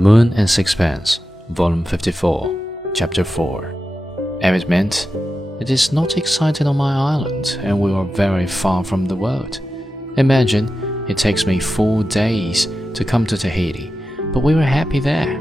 Moon and Sixpence, Volume 54, Chapter 4. It meant, It is not exciting on my island, and we are very far from the world. Imagine, it takes me four days to come to Tahiti, but we were happy there.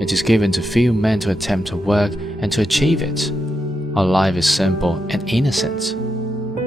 It is given to few men to attempt to work and to achieve it. Our life is simple and innocent.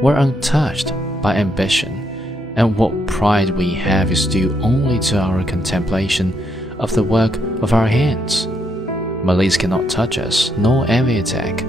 We're untouched by ambition, and what pride we have is due only to our contemplation of the work of our hands. Malice cannot touch us, nor envy attack.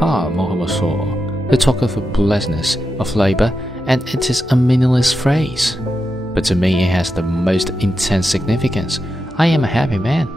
Ah, Mohammed saw, they talk of the blessedness of labor, and it is a meaningless phrase. But to me it has the most intense significance. I am a happy man.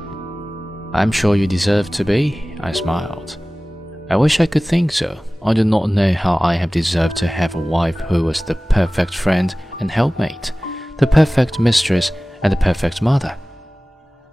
I'm sure you deserve to be, I smiled. I wish I could think so. I do not know how I have deserved to have a wife who was the perfect friend and helpmate, the perfect mistress, and the perfect mother.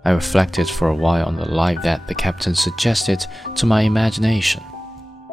I reflected for a while on the life that the captain suggested to my imagination.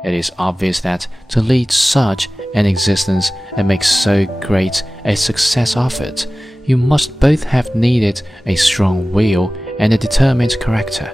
It is obvious that to lead such an existence and make so great a success of it, you must both have needed a strong will and a determined character.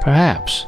Perhaps,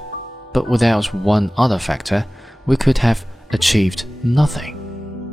but without one other factor, we could have achieved nothing.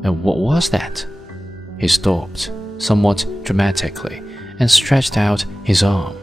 And what was that? He stopped, somewhat dramatically, and stretched out his arm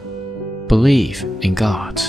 believe in God.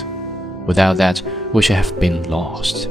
Without that, we should have been lost.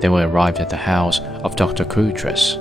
Then we arrived at the house of Dr. Coutras.